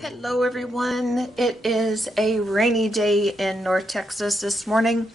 Hello everyone. It is a rainy day in North Texas this morning.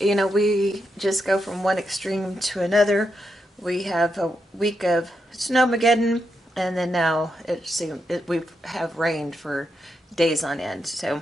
You know, we just go from one extreme to another. We have a week of snowmageddon and then now it seems it, we have rained for days on end. So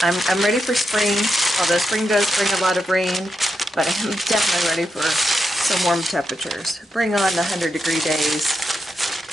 I'm, I'm ready for spring, although spring does bring a lot of rain, but I'm definitely ready for some warm temperatures. Bring on the 100 degree days.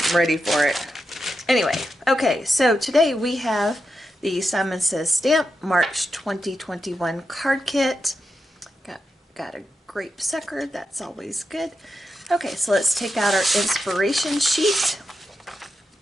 I'm ready for it. Anyway, okay, so today we have the Simon Says Stamp March 2021 card kit. Got, got a grape sucker, that's always good. Okay, so let's take out our inspiration sheet.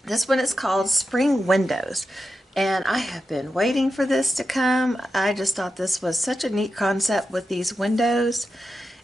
This one is called Spring Windows. And I have been waiting for this to come. I just thought this was such a neat concept with these windows.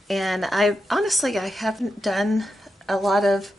And I honestly, I haven't done a lot of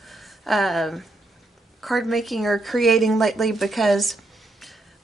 um, card making or creating lately because,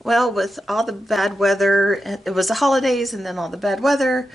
well, with all the bad weather, it was the holidays and then all the bad weather,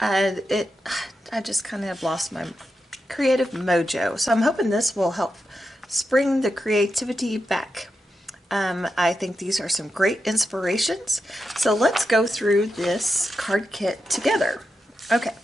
and it, I just kind of lost my creative mojo. So I'm hoping this will help spring the creativity back. Um, I think these are some great inspirations. So let's go through this card kit together. Okay,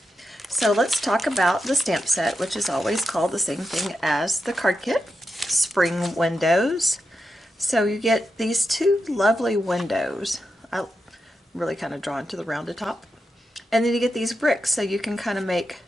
so let's talk about the stamp set, which is always called the same thing as the card kit spring windows. So you get these two lovely windows. I'm really kind of drawn to the rounded top. And then you get these bricks so you can kind of make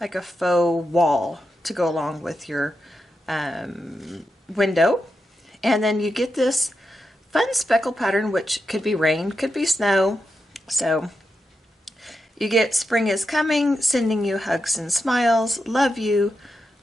like a faux wall to go along with your um, window. And then you get this fun speckle pattern, which could be rain, could be snow. So you get spring is coming, sending you hugs and smiles, love you,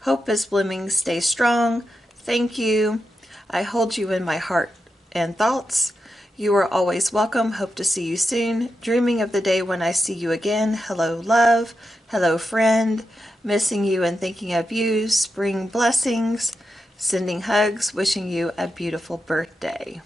hope is blooming, stay strong, Thank you. I hold you in my heart and thoughts. You are always welcome. Hope to see you soon. Dreaming of the day when I see you again. Hello, love. Hello, friend. Missing you and thinking of you. Spring blessings. Sending hugs. Wishing you a beautiful birthday.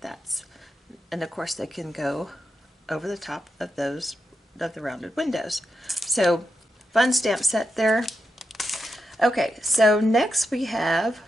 That's, and of course, they can go over the top of those, of the rounded windows. So, fun stamp set there. Okay, so next we have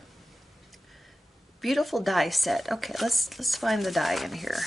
beautiful die set. Okay, let's let's find the die in here.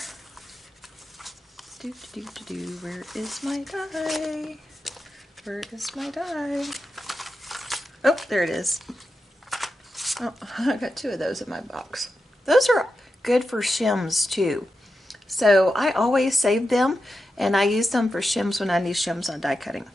Do, do, do, do, Where is my die? Where is my die? Oh, there it is. Oh, I got two of those in my box. Those are good for shims too. So I always save them and I use them for shims when I need shims on die cutting.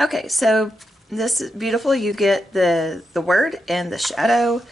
Okay, so this is beautiful. You get the, the word and the shadow.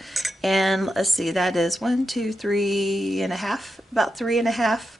And let's see, that is one, two, three and a half, about three and a half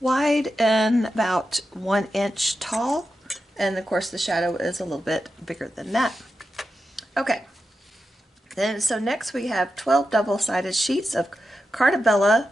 wide and about one inch tall. And of course the shadow is a little bit bigger than that. Okay. Then, so next we have 12 double-sided sheets of Carta Bella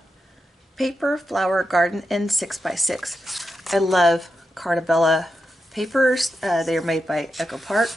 paper flower garden in 6x6. I love Carta Bella papers. Uh, they are made by Echo Park.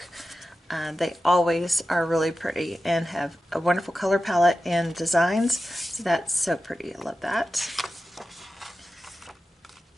Uh, they always are really pretty and have a wonderful color palette and designs. So that's so pretty. I love that.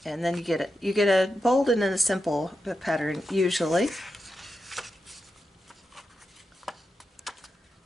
And then you get a, you get a bold and then a simple pattern usually.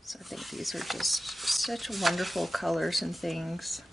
So I think these are just such wonderful colors and things.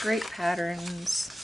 Great patterns.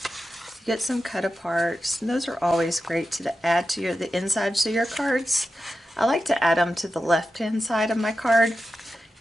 Get some cut aparts, and those are always great to add to your the insides of your cards. I like to add them to the left hand side of my card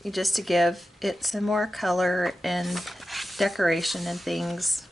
just to give it some more color and decoration and things.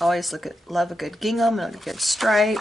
Always look at love a good gingham and a good stripe.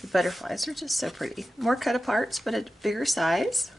The butterflies are just so pretty. More cut aparts, but a bigger size.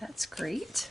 That's great.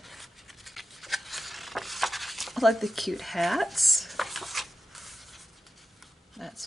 I like the cute hats.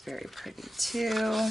Very pretty too.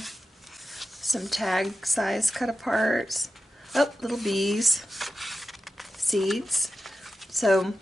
Some tag size cut aparts. Oh, little bees, seeds. So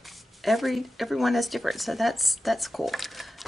every everyone is different, so that's that's cool.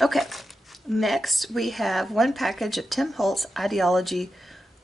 Okay, next we have one package of Tim Holtz Idea-ology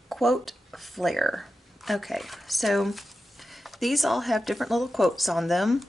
quote flair. Okay, so these all have different little quotes on them.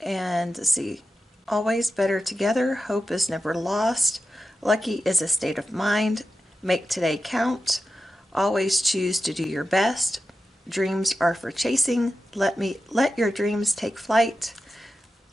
And let's see, always better together, hope is never lost, Lucky is a state of mind. Make today count. Always choose to do your best. Dreams are for chasing. Let me let your dreams take flight.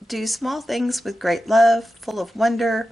do small things with great love, full of wonder,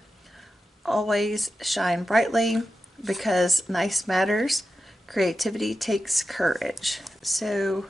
always shine brightly because nice matters. Creativity takes courage. So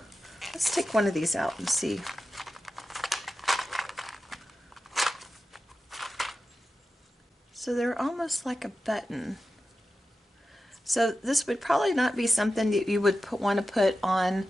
let's take one of these out and see. So they're almost like a button. So this would probably not be something that you would put, want to put on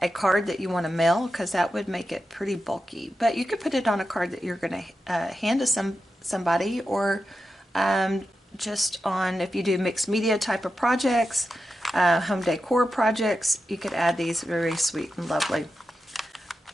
a card that you want to mail because that would make it pretty bulky. But you could put it on a card that you're going to uh, hand to some somebody or um, just on if you do mixed media type of projects, uh, home decor projects, you could add these very sweet and lovely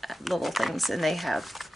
uh, little things. And they have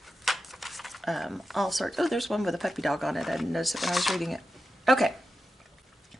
um, all sorts. Oh, there's one with a puppy dog on it. I didn't notice it when I was reading it. Okay.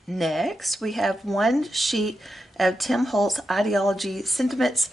Next, we have one sheet of Tim Holtz Idea-ology Sentiments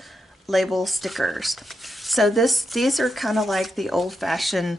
label stickers. So this these are kind of like the old-fashioned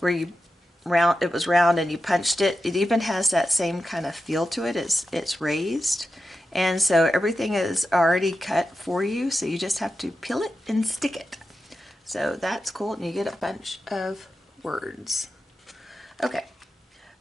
where you round it was round and you punched it. It even has that same kind of feel to it. It's it's raised. And so everything is already cut for you, so you just have to peel it and stick it. So that's cool, and you get a bunch of words. Okay,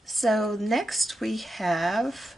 so next we have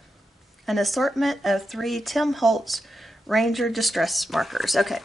an assortment of three Tim Holtz Ranger Distress markers. Okay,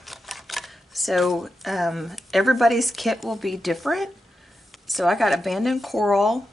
so um, everybody's kit will be different. So I got Abandoned Coral,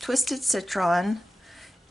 Twisted Citron,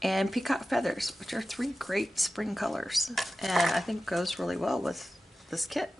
and Peacock Feathers, which are three great spring colors. And I think goes really well with this kit.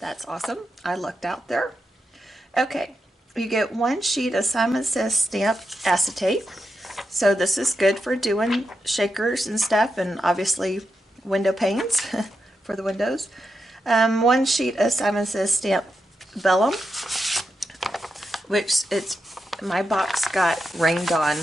That's awesome. I lucked out there. Okay, you get one sheet of Simon Says stamp acetate. So this is good for doing shakers and stuff and obviously window panes for the windows. Um, one sheet of Simon Says stamp vellum, which it's my box got rained on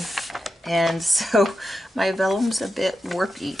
and so my vellum's a bit warpy.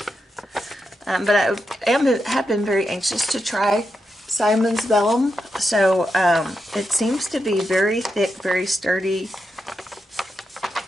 Um, but I am, have been very anxious to try Simon's vellum. So um, it seems to be very thick, very sturdy.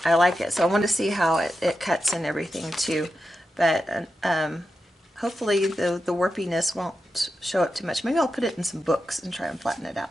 I like it. So I want to see how it, it cuts and everything too. But um, hopefully the, the warpiness won't show up too much. Maybe I'll put it in some books and try and flatten it out.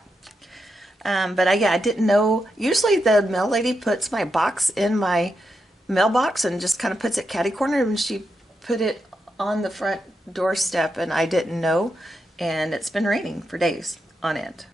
Um, but I, yeah, I didn't know. Usually the mail lady puts my box in my mailbox and just kind of puts it catty corner and she put it on the front doorstep and I didn't know and it's been raining for days on end.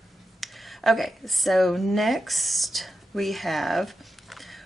Okay, so next we have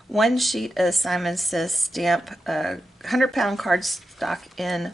one sheet of Simon Says stamp, uh, 100 pound cardstock in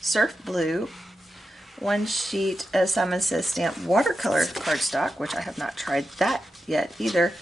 surf blue, one sheet of Simon Says stamp watercolor cardstock, which I have not tried that yet either,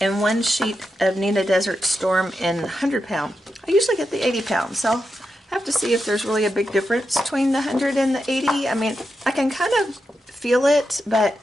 and one sheet of Neenah Desert Storm in 100 pound. I usually get the 80 pound, so have to see if there's really a big difference between the 100 and the 80. I mean, I can kind of feel it, but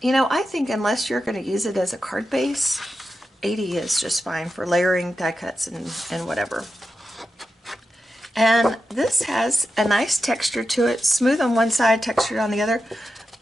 you know, I think unless you're going to use it as a card base, 80 is just fine for layering, die cuts, and, and whatever. And this has a nice texture to it, smooth on one side, textured on the other.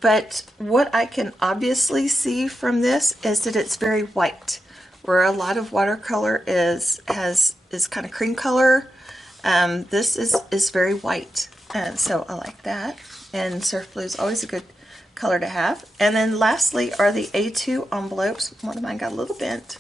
But what I can obviously see from this is that it's very white, where a lot of watercolor is has is kind of cream color um, this is, is very white, and so I like that. And surf blue is always a good color to have. And then lastly are the A2 envelopes. One of mine got a little bent.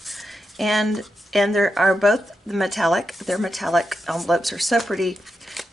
And and there are both the metallic. Their metallic envelopes are so pretty.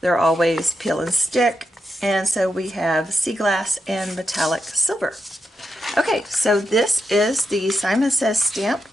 They're always peel and stick. And so we have sea glass and metallic silver. Okay, so this is the Simon Says Stamp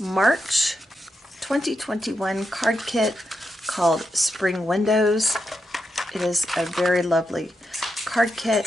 March 2021 card kit called Spring Windows. It is a very lovely card kit.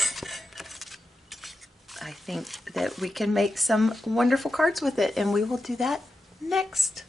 I think that we can make some wonderful cards with it and we will do that next.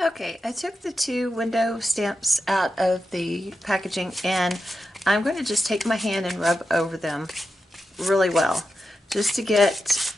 Okay, I took the two window stamps out of the packaging and I'm going to just take my hand and rub over them really well just to get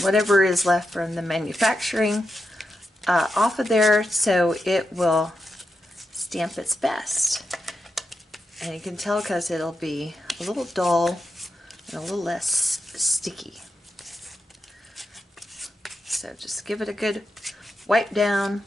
whatever is left from the manufacturing uh, off of there so it will stamp its best. And you can tell because it'll be a little dull and a little less sticky. So just give it a good wipe down.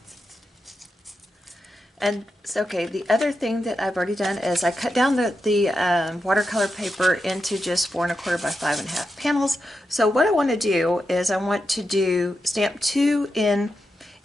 And so, okay, the other thing that I've already done is I cut down the, the um, watercolor paper into just four and a quarter by five and a half panels. So what I want to do is I want to do stamp two in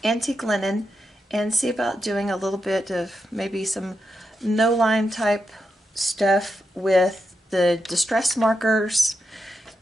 antique linen and see about doing a little bit of maybe some no line type stuff with the distress markers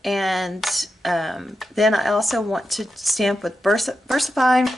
and um, then I also want to stamp with VersaFine,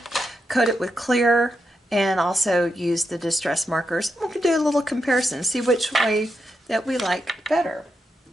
coat it with clear, and also use the distress markers. We can do a little comparison, see which way that we like better.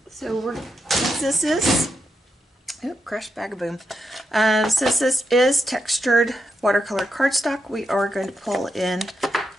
So we're, this is, oh, crushed bag of boom. Um, since this is textured watercolor cardstock, we are going to pull in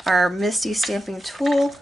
our MISTI stamping tool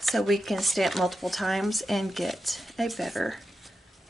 so we can stamp multiple times and get a better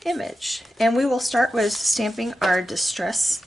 image. And we will start with stamping our distress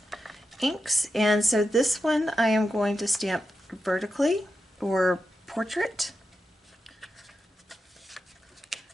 inks. And so this one I am going to stamp vertically or portrait.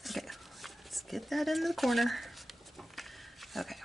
Okay, let's get that in the corner. Okay.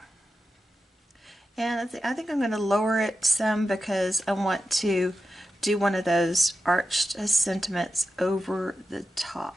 And I, th I think I'm going to lower it some because I want to do one of those arched sentiments over the top.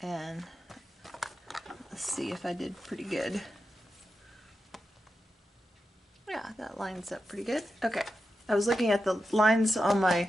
And let's see if I did pretty good. Yeah, that lines up pretty good. Okay, I was looking at the lines on my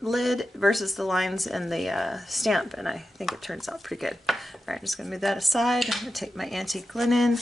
lid versus the lines and the uh, stamp and I think it turns out pretty good. Alright, I'm just going to move that aside. I'm going to take my antique linen.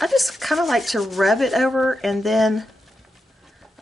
I just kind of like to rub it over and then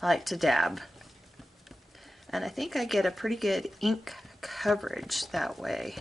I like to dab. And I think I get a pretty good ink coverage that way.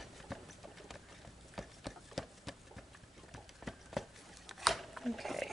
Okay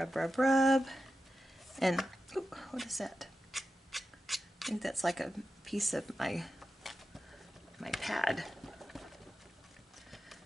rub, rub, rub. And, ooh, what is that? Think that's like a piece of my, my pad.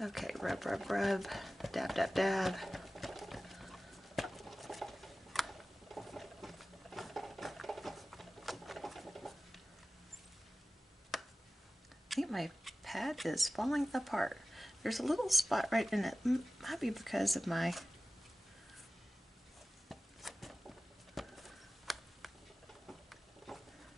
Okay, rub, rub, rub, dab, dab, dab. I think my pad is falling apart. There's a little spot right in it. Might be because of my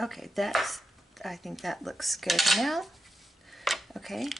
Okay, that's, I think that looks good now. Okay,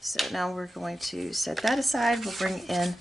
so now we're going to set that aside. We'll bring in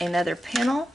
another panel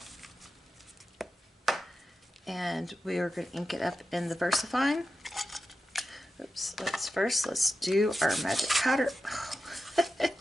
and we are going to ink it up in the VersaFine. Oops, let's first, let's do our magic powder.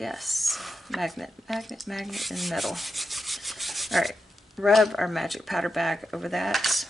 yes, magnet, magnet, magnet, and metal. All right, rub our magic powder bag over that.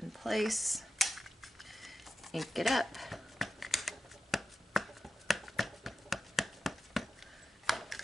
in place, ink it up.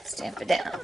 Stamp it down.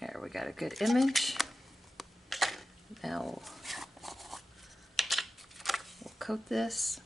There, we got a good image. Now we'll coat this.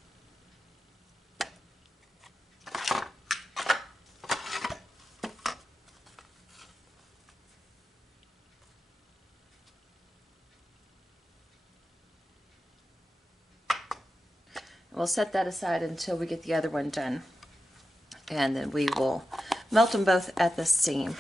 We'll set that aside until we get the other one done. And then we will melt them both at the seam.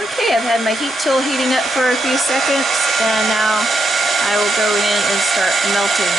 Okay, I've had my heat tool heating up for a few seconds and now I will go in and start melting.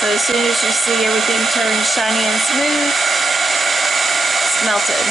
So as soon as you see everything turn shiny and smooth, it's melted.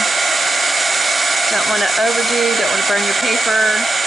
Don't want to overdo, don't want to burn your paper.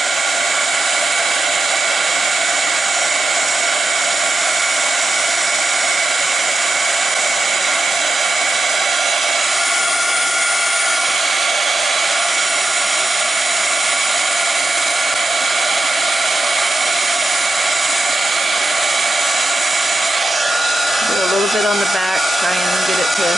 Bit on the back, try and get it to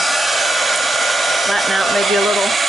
flatten out maybe a little.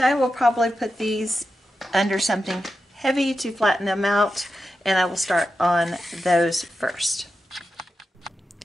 first I will probably put these under something heavy to flatten them out and I will start on those first.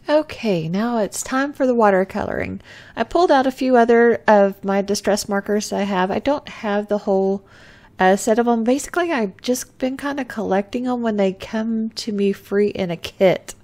Okay, now it's time for the watercoloring. I pulled out a few other of my distress markers I have. I don't have the whole uh, set of them. Basically, I've just been kind of collecting them when they come to me free in a kit.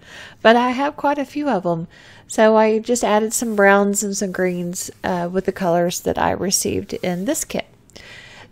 But I have quite a few of them. So I just added some browns and some greens uh, with the colors that I received in this kit.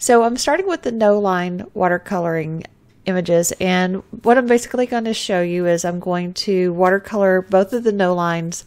So I'm starting with the no line watercoloring images and what I'm basically going to show you is I'm going to watercolor both of the no lines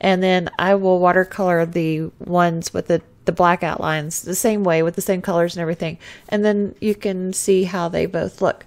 and then I will watercolor the ones with the the black outlines the same way with the same colors and everything and then you can see how they both look.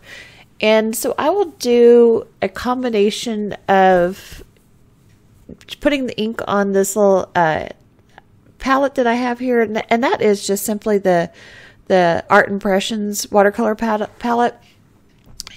And so I will do a combination of putting the ink on this little uh, palette that I have here and that is just simply the the Art Impressions watercolor palette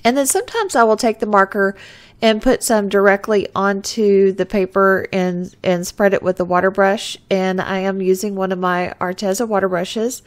and then sometimes I will take the marker and put some directly onto the paper and, and spread it with the water brush. And I am using one of my Arteza water brushes.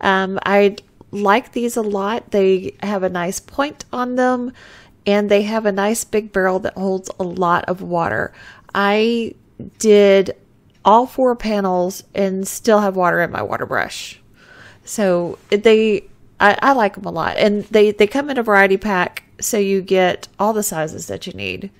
Um, I like these a lot. They have a nice point on them and they have a nice big barrel that holds a lot of water. I did all four panels and still have water in my water brush. So they I, I like them a lot, and they they come in a variety pack, so you get all the sizes that you need.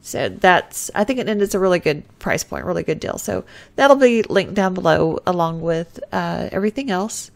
So that's I think it, and it's a really good price point, really good deal. So that'll be linked down below along with uh, everything else.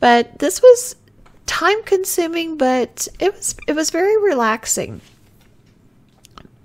But this was time consuming, but it was it was very relaxing.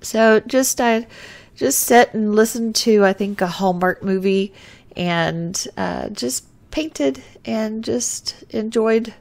So just I just sit and listen to I think a Hallmark movie and uh, just painted and just enjoyed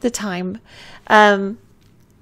the time. Um,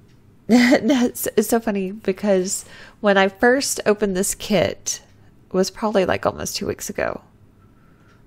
it's, it's so funny because when I first opened this kit was probably like almost two weeks ago.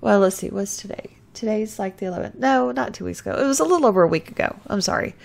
Well, let's see, what's today? Today's like the 11th. No, not two weeks ago. It was a little over a week ago. I'm sorry.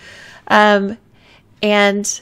Um, and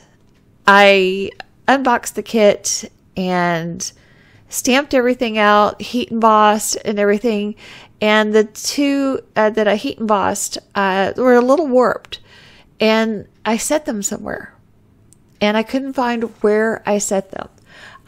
I unboxed the kit and stamped everything out, heat embossed and everything. And the two uh, that I heat embossed uh, were a little warped. And I set them somewhere. And I couldn't find where I set them.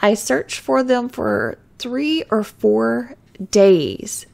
I searched for them for three or four days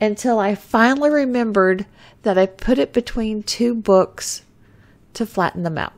until I finally remembered that I put it between two books to flatten them out,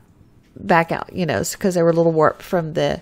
back out, you know, because they were a little warped from the,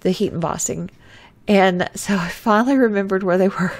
the heat embossing. And so I finally remembered where they were.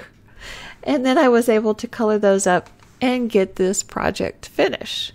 And then I was able to color those up and get this project finished.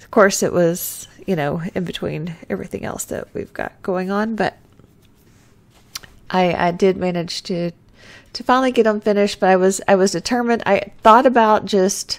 Of course, it was, you know, in between everything else that we've got going on, but I, I did manage to to finally get them finished, but I was I was determined. I thought about just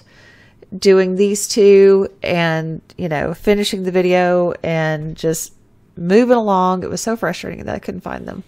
doing these two and, you know, finishing the video and just moving along. It was so frustrating that I couldn't find them.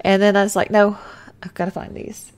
And then I was like, no, I've got to find these.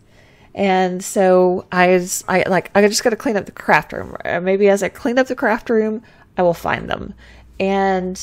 And so I was, I like, I just got to clean up the craft room. Maybe as I clean up the craft room, I will find them. And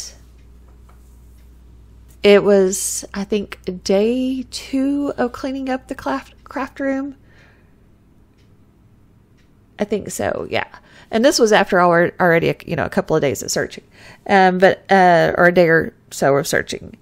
it was, I think, day two of cleaning up the craft, craft room. I think so, yeah. And this was after already, you know, a couple of days of searching, um, but uh, or a day or so of searching,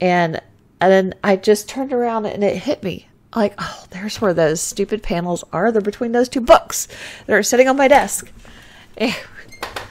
and and then I just turned around and it hit me like, oh, there's where those stupid panels are. They're between those two books that are sitting on my desk.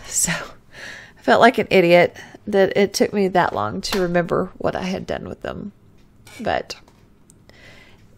So I felt like an idiot that it took me that long to remember what I had done with them. But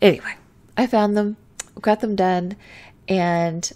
anyway, I found them, got them done, and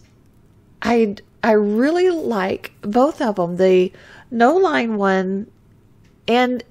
I I really like both of them. The no line one and,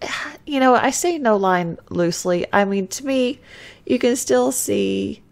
you know, I say no line loosely. I mean, to me, you can still see,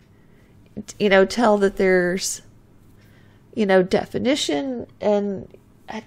you know, tell that there's, you know, definition and,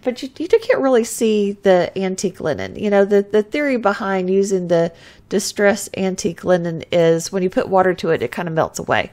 but you, you can't really see the antique linen. You know, the, the theory behind using the distress antique linen is when you put water to it, it kind of melts away.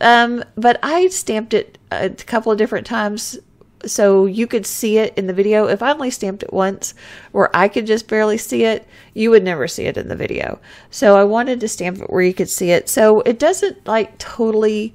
Um, but I stamped it a couple of different times so you could see it in the video. If I only stamped it once where I could just barely see it, you would never see it in the video. So I wanted to stamp it where you could see it. So it doesn't like totally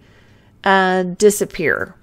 uh, disappear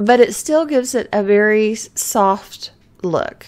but it still gives it a very soft look.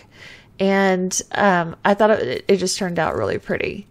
And um, I thought it, it just turned out really pretty.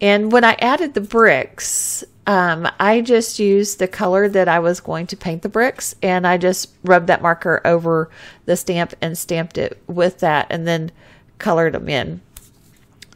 And when I added the bricks, um, I just used the color that I was going to paint the bricks and I just rubbed that marker over the stamp and stamped it with that and then colored them in.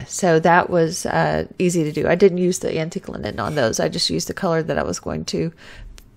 So that was uh, easy to do. I didn't use the antique linen on those. I just used the color that I was going to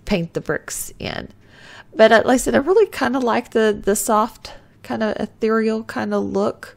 paint the bricks in. But uh, like I said, I really kind of like the the soft, kind of ethereal kind of look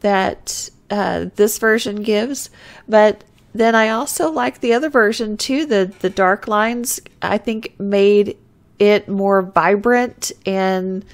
that uh, this version gives. But then I also like the other version too. The the dark lines I think made it more vibrant and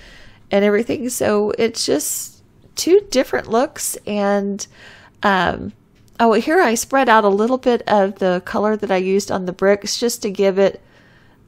and everything. So it's just two different looks and um oh here I spread out a little bit of the color that I used on the bricks just to give it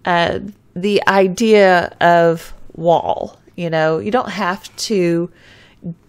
uh the idea of wall. You know, you don't have to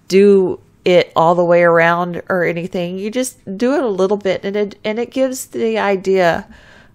do it all the way around or anything. You just do it a little bit and it and it gives the idea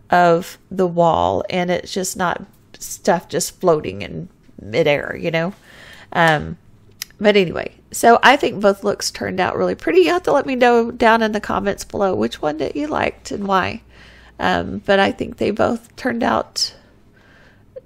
of the wall and it's just not stuff just floating in midair, you know. Um but anyway, so I think both looks turned out really pretty. You have to let me know down in the comments below which one that you liked and why. Um, but I think they both turned out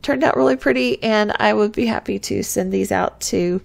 turned out really pretty, and I would be happy to send these out to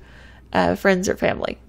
uh, friends or family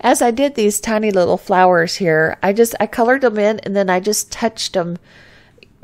as I did these tiny little flowers here, I just I colored them in and then I just touched them,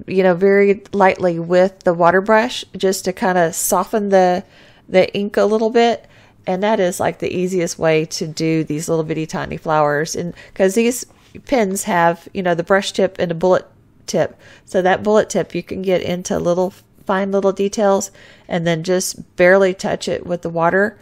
you know, very lightly with the water brush just to kind of soften the the ink a little bit. And that is like the easiest way to do these little bitty tiny flowers. And because these pins have, you know, the brush tip and a bullet tip. So that bullet tip you can get into little fine little details and then just barely touch it with the water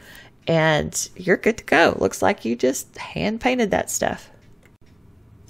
and you're good to go. Looks like you just hand painted that stuff.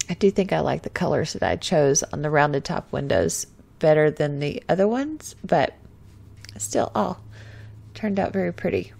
I do think I like the colors that I chose on the rounded top windows better than the other ones, but still all turned out very pretty.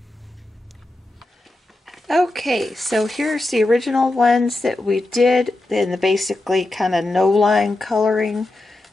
Okay, so here's the original ones that we did in the basically kind of no line coloring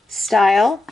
style.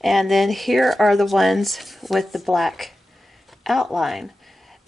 And then here are the ones with the black outline.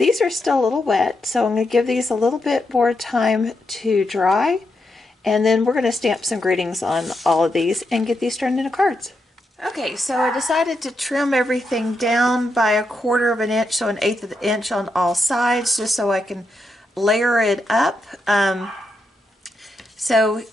These are still a little wet, so I'm going to give these a little bit more time to dry. And then we're going to stamp some greetings on all of these and get these turned into cards. Okay, so I decided to trim everything down by a quarter of an inch, so an eighth of an inch on all sides, just so I can layer it up. Um, so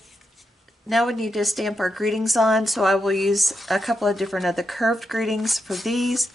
now we need to stamp our greetings on, so I will use a couple of different of the curved greetings for these.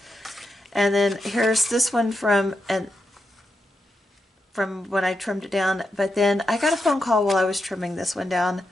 And then here's this one from an from when I trimmed it down. But then I got a phone call while I was trimming this one down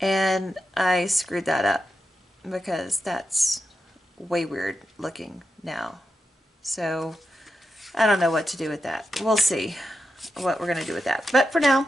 and I screwed that up because that's way weird looking now. So I don't know what to do with that. We'll see what we're going to do with that. But for now,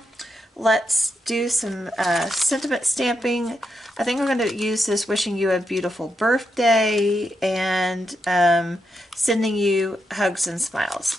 let's do some uh, sentiment stamping. I think I'm going to use this wishing you a beautiful birthday and um, sending you hugs and smiles.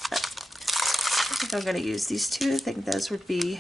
Think I'm going to use these two. I think those would be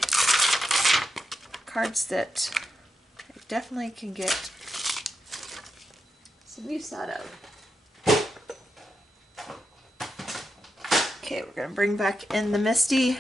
cards that I definitely can get some use out of. Okay, we're going to bring back in the MISTI.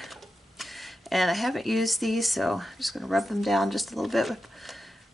And I haven't used these, so I'm just going to rub them down just a little bit with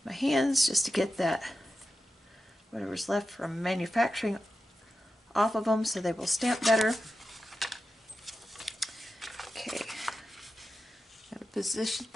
my hands just to get that whatever's left from manufacturing off of them so they will stamp better. Position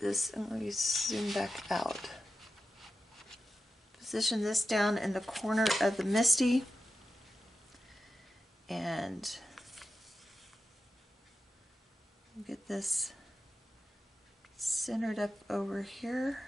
this, and let me zoom back out. Position this down in the corner of the MISTI and get this centered up over here.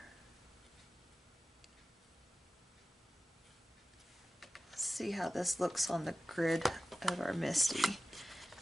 See how this looks on the grid of our MISTI.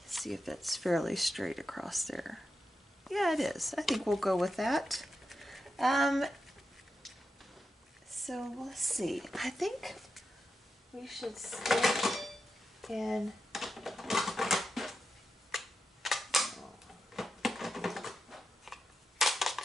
See if it's fairly straight across there. Yeah, it is. I think we'll go with that. Um, so let's see. I think we should stick in.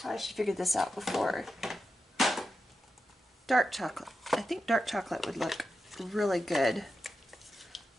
I should figure this out before. Dark chocolate. I think dark chocolate would look really good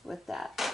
with that.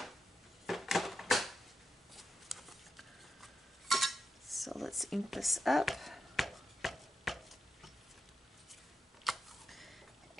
Let's ink this up.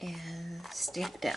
And stamp down.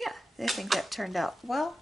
Yeah, I think that turned out well.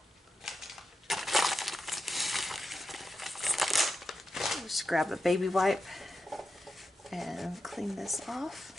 Just grab a baby wipe and clean this off.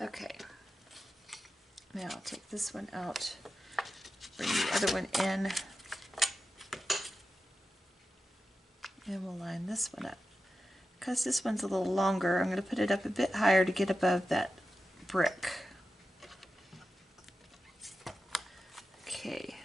Okay. Now I'll take this one out, bring the other one in, and we'll line this one up. Because this one's a little longer, I'm going to put it up a bit higher to get above that brick. Okay.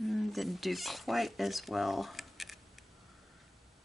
Mm, didn't do quite as well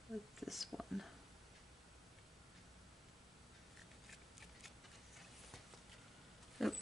with this one.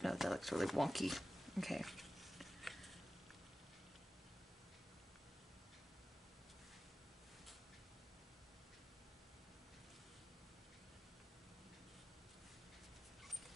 No, that looks really wonky. Okay.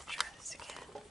Try this again.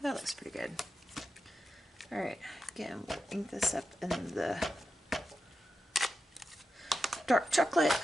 That looks pretty good. Alright, again, we'll ink this up in the dark chocolate.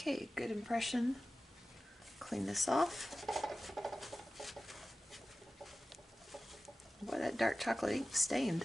Okay, good impression. Clean this off. Boy, that dark chocolate ink stained.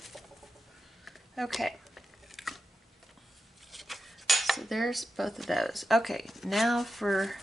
Okay. So there's both of those. Okay, now for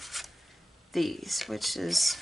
these, which is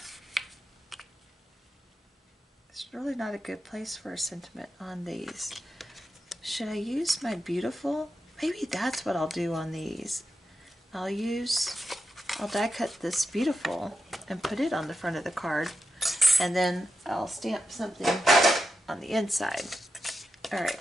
it's really not a good place for a sentiment on these. Should I use my beautiful? Maybe that's what I'll do on these. I'll use, I'll die cut this beautiful and put it on the front of the card and then I'll stamp something on the inside. Alright,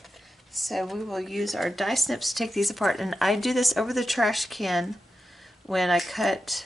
so we will use our die snips to take these apart and I do this over the trash can when I cut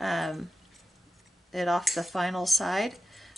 um, it off the final side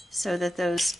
so that those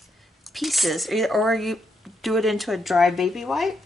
pieces, or you do it into a dry baby wipe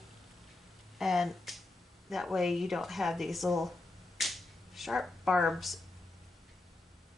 and that way you don't have these little sharp barbs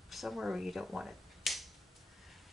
somewhere where you don't want it.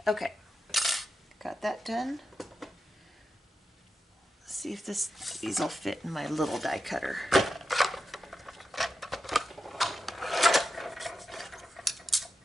Okay, got that done. Let's see if this these will fit in my little die cutter.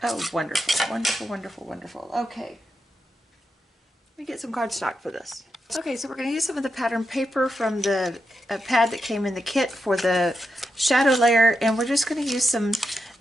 Oh, wonderful, wonderful, wonderful, wonderful. Okay. Let me get some cardstock for this. Okay, so we're going to use some of the pattern paper from the uh, pad that came in the kit for the shadow layer, and we're just going to use some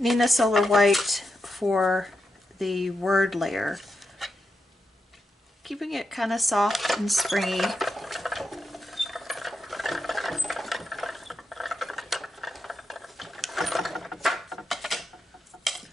Neenah Solar White for the word layer. Keeping it kind of soft and springy.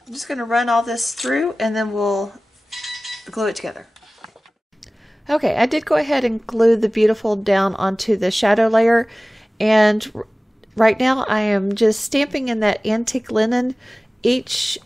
I'm just going to run all this through and then we'll glue it together. Okay, I did go ahead and glue the beautiful down onto the shadow layer and right now I am just stamping in that antique linen each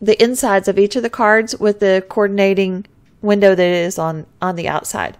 the insides of each of the cards with the coordinating window that is on on the outside.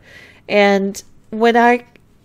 And when I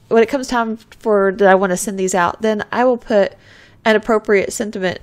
when it comes time for that I want to send these out, then I will put an appropriate sentiment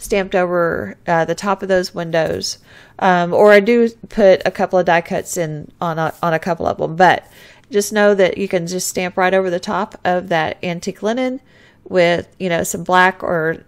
stamped over uh, the top of those windows. Um, or I do put a couple of die cuts in on a, on a couple of them, but just know that you can just stamp right over the top of that antique linen with you know some black or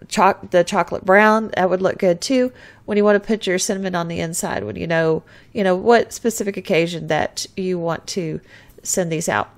the chocolate brown. That would look good too when you want to put your cinnamon on the inside when you know you know what specific occasion that you want to send these out.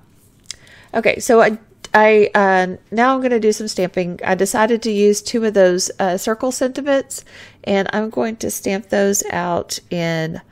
Okay so i I uh, now I'm going to do some stamping. I decided to use two of those uh, circle sentiments, and I'm going to stamp those out in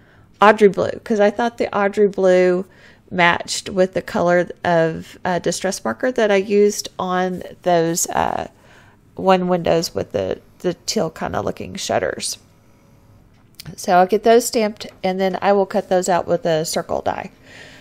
Audrey blue because I thought the Audrey blue matched with the color of uh, distress marker that I used on those uh, one windows with the the teal kind of looking shutters. So I'll get those stamped, and then I will cut those out with a circle die.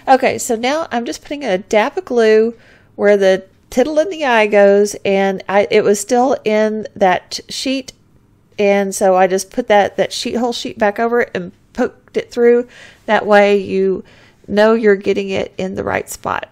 Okay, so now I'm just putting a dab of glue where the tittle in the eye goes and I, it was still in that sheet and so I just put that that sheet whole sheet back over it and poked it through that way you know you're getting it in the right spot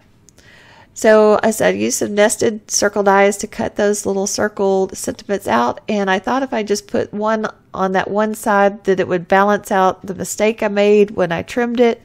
So I said, use some nested circle dies to cut those little circled sentiments out. And I thought if I just put one on that one side, that it would balance out the mistake I made when I trimmed it.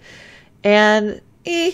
And eh,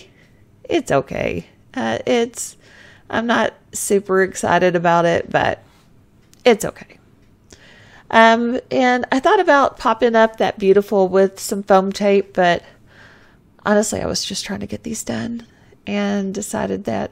it's okay. Uh, it's, I'm not super excited about it, but it's okay. Um, and I thought about popping up that beautiful with some foam tape, but honestly, I was just trying to get these done and decided that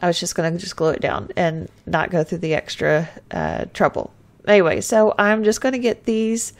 I was just going to just glue it down and not go through the extra uh, trouble. Anyway, so I'm just going to get these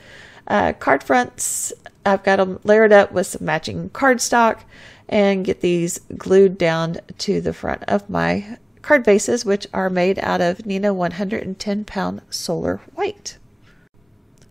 uh, card fronts. I've got them layered up with some matching cardstock and get these glued down to the front of my card bases, which are made out of Neenah 110 pound solar white.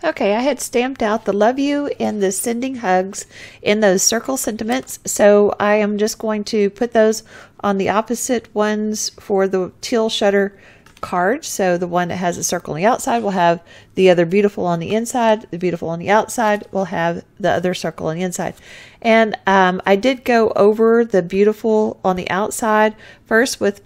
Okay, I had stamped out the love you and the sending hugs in those circle sentiments. So I am just going to put those on the opposite ones for the teal shutter card. So the one that has a circle on the outside will have the other beautiful on the inside. The beautiful on the outside will have the other circle on the inside. And um, I did go over the beautiful on the outside first with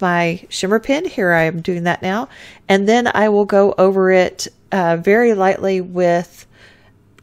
my shimmer pin. Here I am doing that now. And then I will go over it uh, very lightly with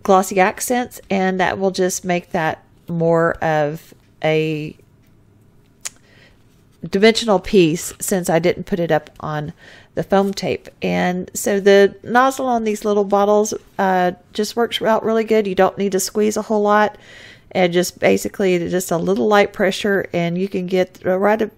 glossy accents, and that will just make that more of a dimensional piece since I didn't put it up on the foam tape. And so the nozzle on these little bottles uh, just works out really good. You don't need to squeeze a whole lot. And just basically just a little light pressure, and you can get right a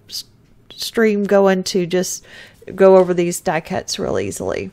stream going to just go over these die cuts real easily.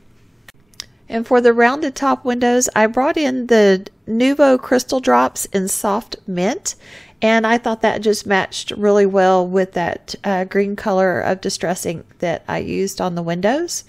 And for the rounded top windows, I brought in the Nuvo Crystal Drops in Soft Mint. And I thought that just matched really well with that uh, green color of Distress ink that I used on the windows.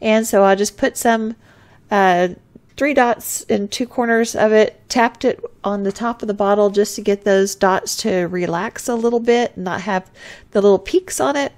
And so I just put some uh, three dots in two corners of it, tapped it on the top of the bottle just to get those dots to relax a little bit and not have the little peaks on it.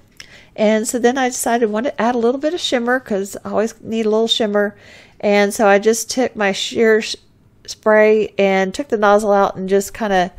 And so then I decided I wanted to add a little bit of shimmer because I always need a little shimmer. And so I just took my sheer spray and took the nozzle out and just kind of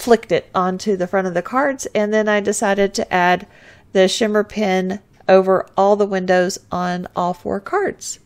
flicked it onto the front of the cards. And then I decided to add the shimmer pin over all the windows on all four cards.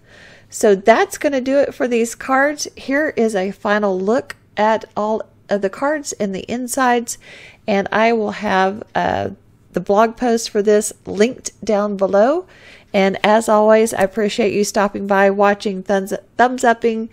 So that's going to do it for these cards. Here is a final look at all of the cards and the insides. And I will have uh, the blog post for this linked down below. And as always, I appreciate you stopping by, watching, thumbs, thumbs upping,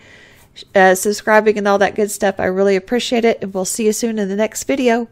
uh, subscribing, and all that good stuff. I really appreciate it, and we'll see you soon in the next video.